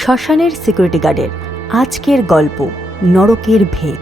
শ্মশানের সিকিউরিটি গার্ডের আজকের গল্প, নরকের ভেগ।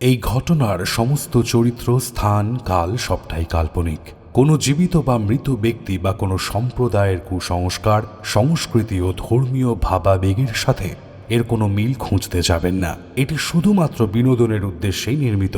এই ঘটনার সমস্ত চরিত্র, স্থান, কাল সবটাই কাল্পনিক। কোনো জীবিত বা মৃত ব্যক্তি বা কোনো সম্প্রদায়ের কুসংস্কার, সংস্কৃতি ও ধর্মীয় ভাবাবেগের সাথে এর কোনো মিল খুঁজতে যাবেন না। এটি শুধুমাত্র বিনোদনের উদ্দেশ্যেই নির্মিত।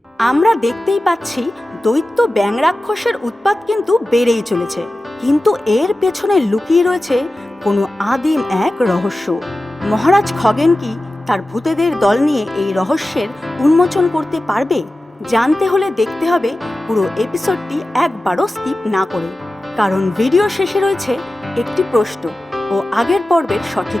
আমরা দেখতেই পাচ্ছি দৈত্য ব্যাংরাক্ষসের উৎপাত কিন্তু বেড়েই চলেছে। কিন্তু এর পেছনে লুকিয়ে রয়েছে কোনো আদিম এক রহস্য। মহারাজ খগেন কি তার ভূতেদের দল নিয়ে এই রহস্যের উন্মোচন করতে পারবে? জানতে হলে দেখতে হবে পুরো এপিসোডটি একবারও স্কিপ না করে। কারণ ভিডিও শেষে রয়েছে একটি প্রশ্ন ও আগের পর্বের সঠিক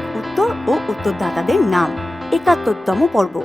উত্তর ও উত্তরদাতাদের নাম। একাত্তরতম পর্ব।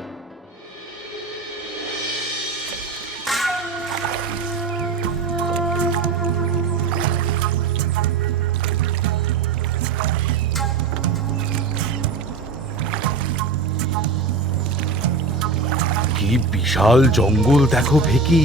বিশাল জঙ্গল দেখো ভেকি।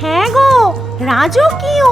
হ্যাঁ গো রাজকীয়।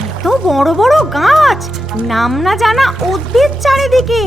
এত বড় বড় গাছ নাম না জানা উদ্ভিদ চারিদিকে।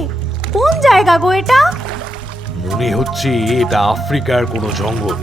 কোন জায়গা গো এটা? মনে হচ্ছে এটা আফ্রিকার কোনো জঙ্গল।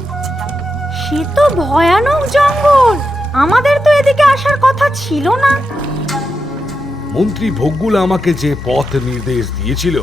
সে তো ভয়ানক জঙ্গল। আমাদের তো এদিকে আসার কথা ছিল না। মন্ত্রী ভোগগুল আমাকে যে পথ নির্দেশ দিয়েছিল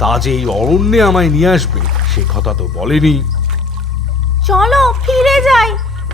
তা যে এই অরণ্যে আমায় নিয়ে আসবে সে কথা তো বলেনি। চলো, ফিরে যাই।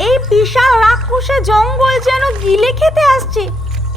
এই বিশাল রাক্ষসে জঙ্গল যেন গিলে খেতে আসছে।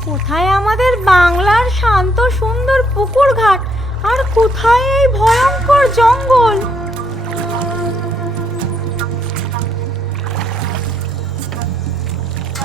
কোথায় আমাদের বাংলার শান্ত সুন্দর পুকুর ঘাট? আর কোথায় এই ভয়ঙ্কর জঙ্গল?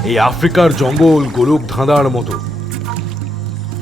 এই আফ্রিকার জঙ্গল গোলক ধাঁধার মতো।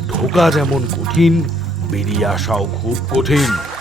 ঢোকা যেমন কঠিন, বেরিয়ে আসাও খুব কঠিন।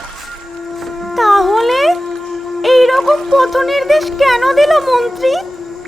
পথ নির্দেশ কেন দিল মন্ত্রী?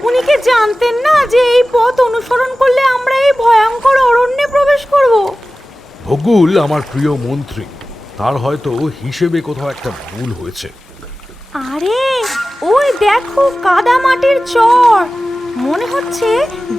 উনি কি জানতেন না যে এই পথ অনুসরণ করলে আমরা এই ভয়ঙ্কর অরণ্যে প্রবেশ করব? ভগুল আমার প্রিয় মন্ত্রী তার হয়তো হিসেবে কোথাও একটা ভুল হয়েছে। আরে ওই দেখো কাদা মাটির চর। মনে হচ্ছে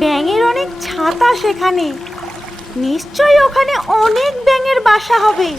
ব্যাঙের অনেক ছাতা সেখানে। নিশ্চয়ই ওখানে অনেক ব্যাঙের বাসা হবে।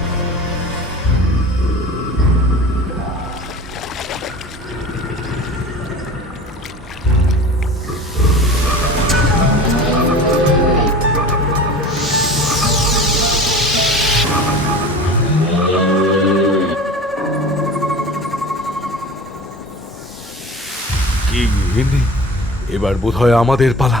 বোধহয় আমাদের পালা।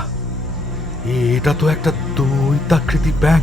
এটা তো একটা দৈত্যাকৃতি ব্যাং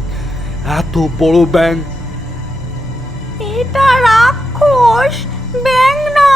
এত বড় ব্যাং এটা রাক্ষস ব্যাঙ না।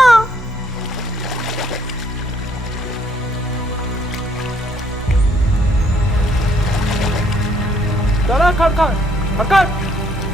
দাঁড়া কারকার কারকার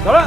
দাঁড়া।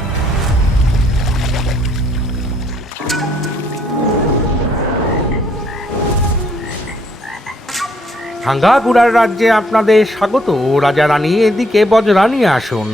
হাঙ্গাগুড়ার রাজ্যে আপনাদের স্বাগত। রাজা রানী, এদিকে বজরানি আসুন।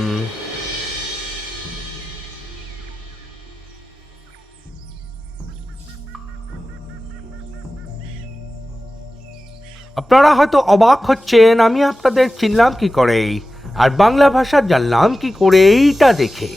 আপনারা হয়তো অবাক হচ্ছেন, আমি আপনাদের চিনলাম কি করে? আর বাংলা ভাষা জানলাম কি করে, এইটা দেখে।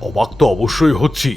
অবাক তো অবশ্যই হচ্ছি।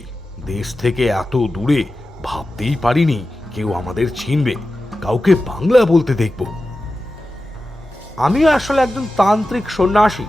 দেশ থেকে এত দূরে ভাবতেই পারিনি কেউ আমাদের চিনবে। কাউকে বাংলা বলতে দেখব। আমি আসলে একজন তান্ত্রিক সন্ন্যাসী।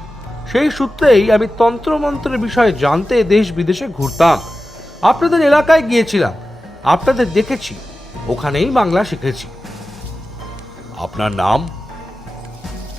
সেই সূত্রেই আমি তন্ত্রমন্ত্রের বিষয়ে জানতে দেশ বিদেশে ঘুরতাম। আপনাদের এলাকায় গিয়েছিলাম। আপনাদের দেখেছি। ওখানেই বাংলা শিখেছি। আপনার নাম?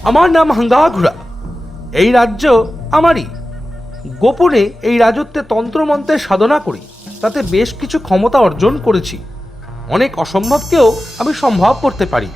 আমার নাম হাঙ্গাঘুরা। এই রাজ্য আমারই। গোপনে এই রাজত্বে তন্ত্রমন্ত্রের সাধনা করি। তাতে বেশ কিছু ক্ষমতা অর্জন করেছি। অনেক অসম্ভবকেও আমি সম্ভব করতে পারি।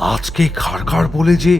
আজকে খাড়খাড় বলে যে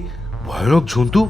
ভয়ানক জন্তু?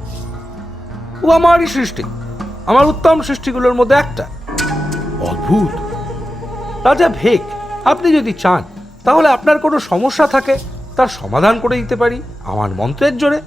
ও আমারই সৃষ্টি। আমার উত্তম সৃষ্টিগুলোর মধ্যে একটা। অদ্ভুত। রাজা ভেক আপনি যদি চান তাহলে আপনার কোনো সমস্যা থাকে তার সমাধান করে দিতে পারি আমার মন্ত্রের জোরে।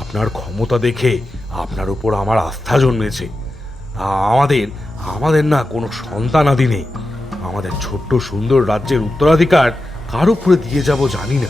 আপনার ক্ষমতা দেখে আপনার উপর আমার আস্থা জন্মেছে। আমাদের আমাদের না কোনো সন্তানাদি নেই। আমাদের ছোট্ট সুন্দর রাজ্যের উত্তরাধিকার কার উপরে দিয়ে যাব জানি না।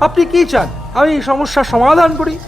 আপনি কি চান? আমি এই সমস্যার সমাধান করি।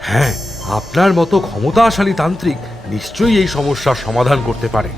হ্যাঁ আপনার মতো ক্ষমতাশালী তান্ত্রিক নিশ্চয়ই এই সমস্যার সমাধান করতে পারে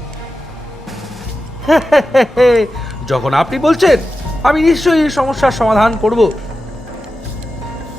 যখন আপনি বলছেন আমি নিশ্চয়ই এই সমস্যার সমাধান করব।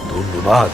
ধন্যবাদ।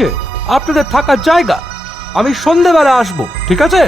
যে আপনাদের থাকার জায়গা। আমি সন্ধেবেলা আসব ঠিক আছে?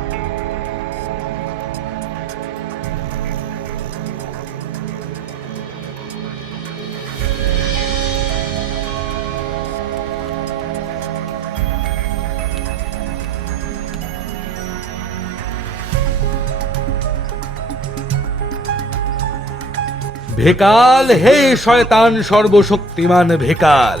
ভেকাল, হে শয়তান সর্বশক্তিমান ভেকাল,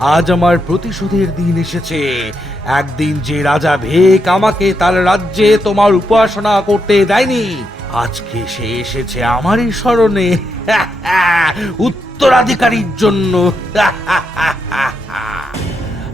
আজ আমার প্রতিশোধের দিন এসেছে। একদিন যে রাজা ভেক আমাকে তার রাজ্যে তোমার উপাসনা করতে দেয়নি, আজকে সে এসেছে আমারই স্মরণে। উত্তরাধিকারীর জন্য।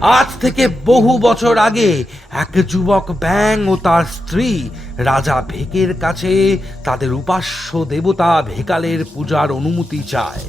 আজ থেকে বহু বছর আগে এক যুবক ব্যাং ও তার স্ত্রী রাজা ভেকের কাছে তাদের উপাস্য দেবতা ভেকালের পূজার অনুমতি চায়।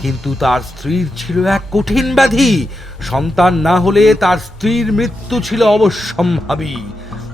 কিন্তু তার স্ত্রীর ছিল এক কঠিন ব্যাধি। সন্তান না হলে তার স্ত্রীর মৃত্যু ছিল অবশ্যম্ভাবী।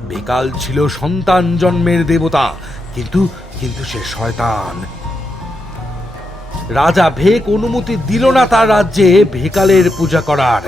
বেকাল ছিল সন্তান জন্মের দেবতা, কিন্তু কিন্তু সে শয়তান। রাজা ভেক অনুমতি দিল না তার রাজ্যে ভেকালের পূজা করার।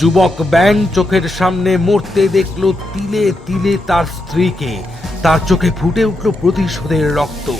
যুবক ব্যাং চোখের সামনে মরতে দেখল তিলে তিলে তার স্ত্রীকে। তার চোখে ফুটে উঠল প্রতিশোধের রক্ত।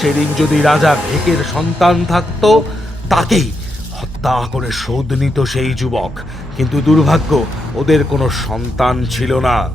সেদিন যদি রাজা ভেকের সন্তান থাকতো, তাকেই হত্যা করে শোধ নিত সেই যুবক। কিন্তু দুর্ভাগ্য, ওদের কোনো সন্তান ছিল না।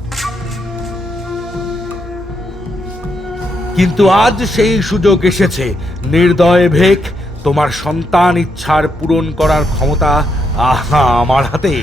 কিন্তু আজ সেই সুযোগ এসেছে। নির্দয় ভেক, তোমার সন্তান ইচ্ছার পূরণ করার ক্ষমতা আহা আমার হাতে।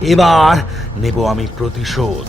এবার নেব আমি প্রতিশোধ।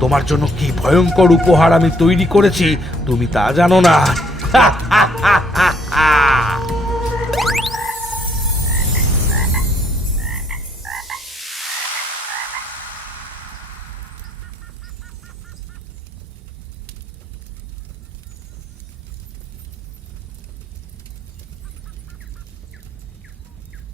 তোমার জন্য কি ভয়ঙ্কর উপহার আমি তৈরি করেছি, তুমি তা জানো না।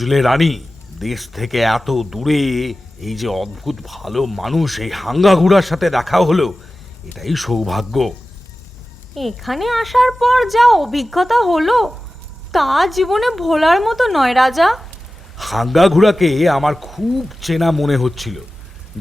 বুঝলে রানী? দেশ থেকে এত দূরে এই যে অদ্ভুত ভালো মানুষ এই হাঙ্গাঘুরার সাথে দেখা হলো এটাই সৌভাগ্য। এখানে আসার পর যা অভিজ্ঞতা হলো তা জীবনে ভোলার মতো নয় রাজা। হাঙ্গাঘুরাকে আমার খুব চেনা মনে হচ্ছিল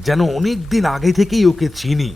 যেন অনেক দিন আগে থেকেই ওকে চিনি।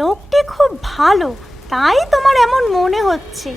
লোকটি খুব ভালো তাই তোমার এমন মনে হচ্ছে।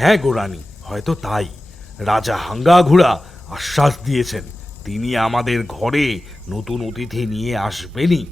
হ্যাঁ গোরানি হয়তো তাই। রাজা হাঙ্গা হাঙ্গাঘুরা আশ্বাস দিয়েছেন তিনি আমাদের ঘরে নতুন অতিথি নিয়ে আসবেনই।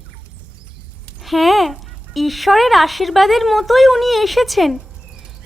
হ্যাঁ ঈশ্বরের আশীর্বাদের মতোই উনি এসেছেন।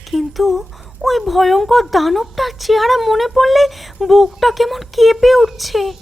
কিন্তু ওই ভয়ঙ্কর দানবটার চেহারা মনে পড়লে বুকটা কেমন কেঁপে উঠছে।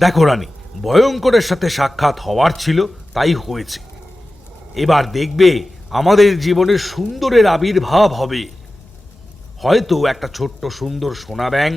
দেখো রানী ভয়ঙ্করের সাথে সাক্ষাৎ হওয়ার ছিল তাই হয়েছে। এবার দেখবে আমাদের জীবনে সুন্দরের আবির্ভাব হবে। হয়তো একটা ছোট্ট সুন্দর সোনা ব্যাং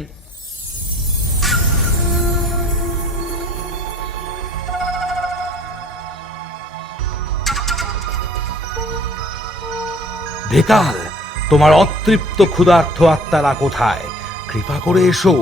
বেকাল, তোমার অতৃপ্ত ক্ষুধার্থ আত্মারা কোথায়? কৃপা করে এসো,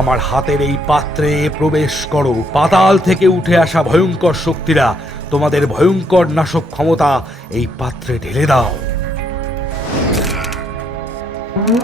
আমার হাতের এই পাত্রে প্রবেশ করো। পাতাল থেকে উঠে আসা ভয়ঙ্কর শক্তিরা, তোমাদের ভয়ঙ্কর নাশক ক্ষমতা এই পাত্রে ঢেলে দাও। ভেকাল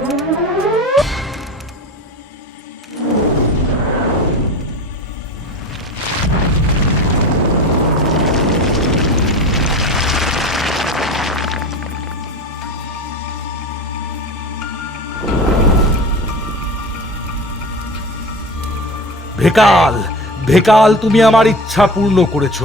ভেকাল, তুমি আমার ইচ্ছা পূর্ণ করেছ।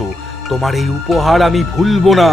তোমার এই উপহার আমি ভুলবো না।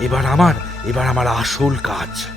এবার আমার এবার আমার আসল কাজ।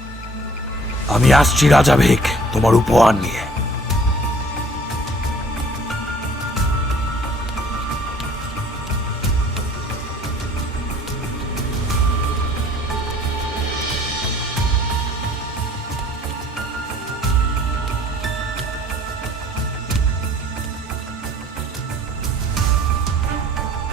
আমি আসছি রাজা ভেক তোমার উপহার নিয়ে।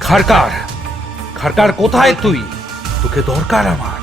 খারকার খারকার কোথায় তুই? তোকে দরকার আমার।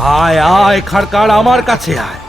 আয় আয় খারকার আমার কাছে আয়।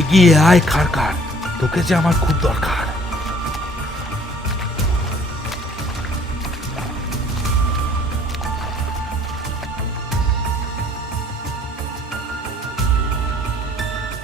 এগিয়ে আয় খারকার তোকে যে আমার খুব দরকার।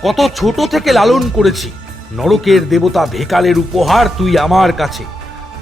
কত ছোট থেকে লালন করেছি, নরকের দেবতা ভেকালের উপহার তুই আমার কাছে।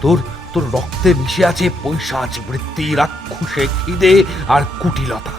তোর তোর রক্তে মিশে আছে পৈশাচ, বৃত্তি, রাক্ষুসে, খিদে আর কুটিলতা।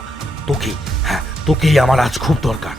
তোকে তোকেই আমার আজ খুব দরকার।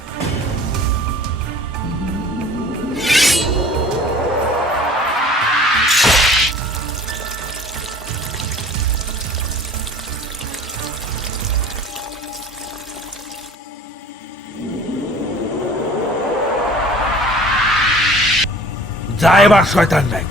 যা এবার শয়তান নাই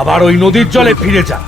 আবার ওই নদীর জলে ফিরে যা।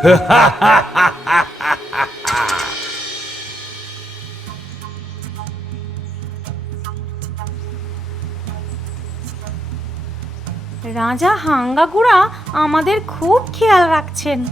রাজা হাঙ্গাগুড়া আমাদের খুব খেয়াল রাখছেন।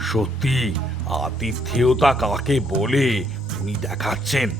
সত্যি আতিথেয়তা কাকে বলে উনি দেখাচ্ছেন।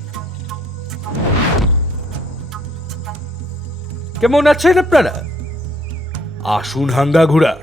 কেমন আছেন আপনারা? আসুন হাঙ্গা ঘোড়া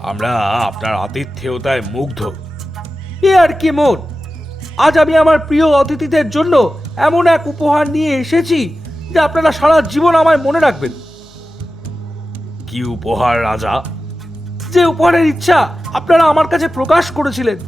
আমরা আপনার আতিথেয়তায় মুগ্ধ। এ আর কি মন? আজ আমি আমার প্রিয় অতিথিদের জন্য এমন এক উপহার নিয়ে এসেছি যে আপনারা সারা জীবন আমায় মনে রাখবেন। কি উপহার রাজা? যে উপহারের ইচ্ছা আপনারা আমার কাছে প্রকাশ করেছিলেন।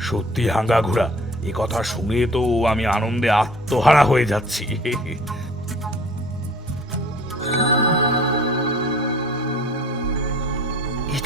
সত্যি হাঙ্গা ঘোড়া এ কথা শুনে তো আমি আনন্দে আত্মহারা হয়ে যাচ্ছি।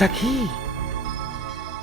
এটা কি?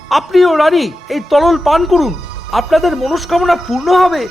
আপনি ও রানী এই তরল পান করুন। আপনাদের মনস্কামনা পূর্ণ হবে।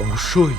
অবশ্যই।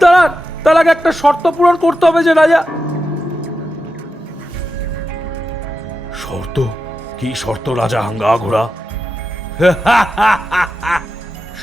দাঁড়ান তার আগে একটা শর্ত পূরণ করতে হবে যে রাজা। শর্ত? কি শর্ত রাজা হাঙ্গা ঘোড়া?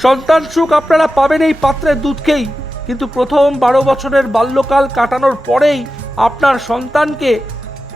সন্তান সুখ আপনারা পাবেন এই পাত্রের দুধকেই। কিন্তু প্রথম বারো বছরের বাল্যকাল কাটানোর পরেই আপনার সন্তানকে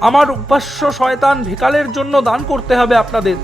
আমার উপাস্য শয়তান ভিকালের জন্য দান করতে হবে আপনাদের।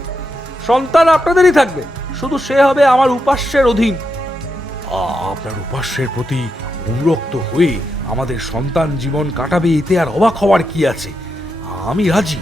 সন্তান আপনাদেরই থাকবে শুধু সে হবে আমার উপাস্যের অধীন। আপনার উপাস্যের প্রতি অনুরক্ত হয়ে আমাদের সন্তান জীবন কাটাবে এতে আর অবাক হওয়ার কি আছে? আমি রাজি।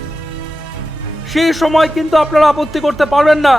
সেই সময় কিন্তু আপনারা আপত্তি করতে পারবেন না।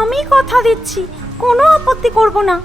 আমি কথা দিচ্ছি। কোনো আপত্তি করব না।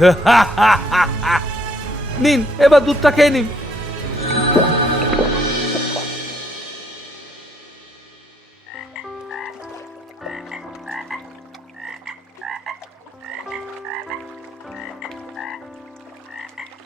নিন, এবার দুধটা খেয়ে নিন।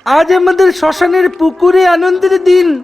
আজ আমাদের শ্মশানের পুকুরে আনন্দের দিন।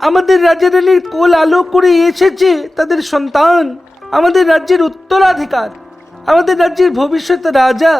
আমাদের রাজা রানীর কোল আলো করে এসেছে তাদের সন্তান। আমাদের রাজ্যের উত্তরাধিকার। আমাদের রাজ্যের ভবিষ্যৎ রাজা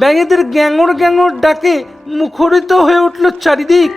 ব্যাঙেদের গ্যাঙর গ্যাঙর ডাকে মুখরিত হয়ে উঠল চারিদিক।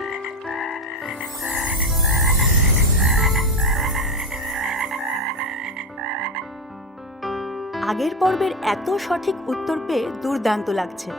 আগের পর্বের এত সঠিক উত্তর পেয়ে দুর্দান্ত লাগছে।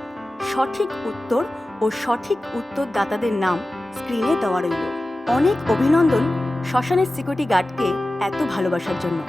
সঠিক উত্তর ও সঠিক উত্তরদাতাদের নাম স্ক্রিনে দেওয়া রইল। অনেক অভিনন্দন শ্মশানের সিকিউরিটি গার্ডকে এত ভালোবাসার জন্য।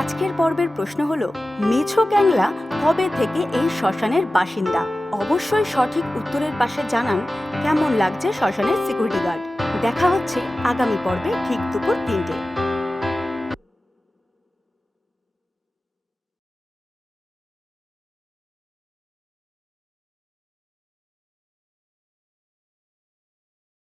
আজকের পর্বের প্রশ্ন হল, মেছো ক্যাংলা কবে থেকে এই শ্মশানের বাসিন্দা? অবশ্যই সঠিক উত্তরের পাশে জানান কেমন লাগছে শ্মশানের সিকিউরিটি গার্ড। দেখা হচ্ছে আগামী পর্বে ঠিক দুপুর তিনটে।